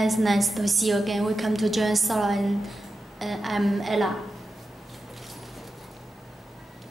guys, nice to see you again. Welcome to Jordan Sole and uh, I'm Ella.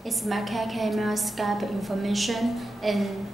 It's my KK email Skype information and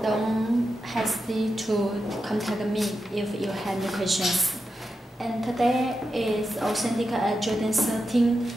don't hesitate to contact me if you have any questions. And today is authentic Air Jordan 13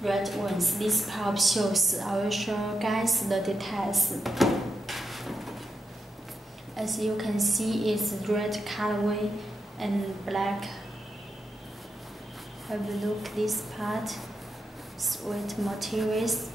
red ones. This pop shows I will show guys the details. As you can see, it's red colorway and black. Have a look this part. Sweet materials.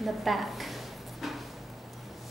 The back.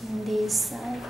And this side.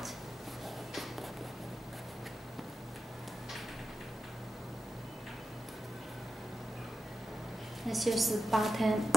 This is the button.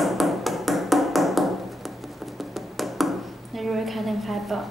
The red cotton fiber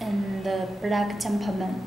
and the black jumpman.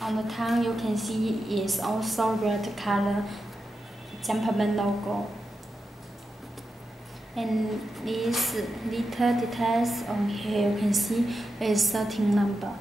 On the tongue you can see is also red color jumpman logo. And this little details on here you can see is 13 number.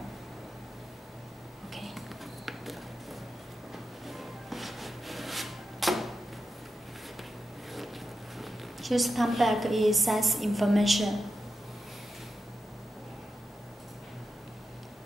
Just come back is size information.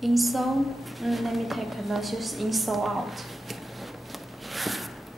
Insole, mm, let me take a look, insole out.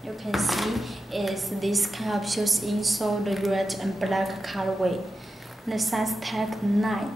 You can see is this kind of shoes insole the red and black colorway. The size tag 9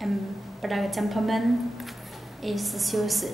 and black jumpman is shoes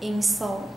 insole.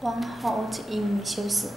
One hold in shoes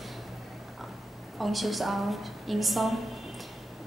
on shoes out insole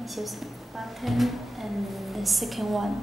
shoes button and the second one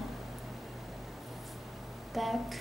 back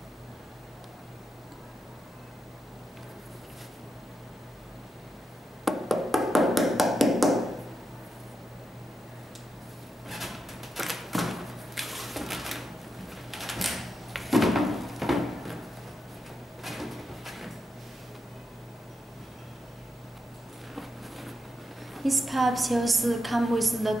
This pub sales come with the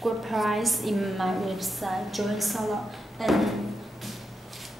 good price in my website, Jordan Sole. And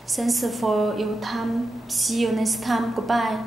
thanks for your time. See you next time. Goodbye.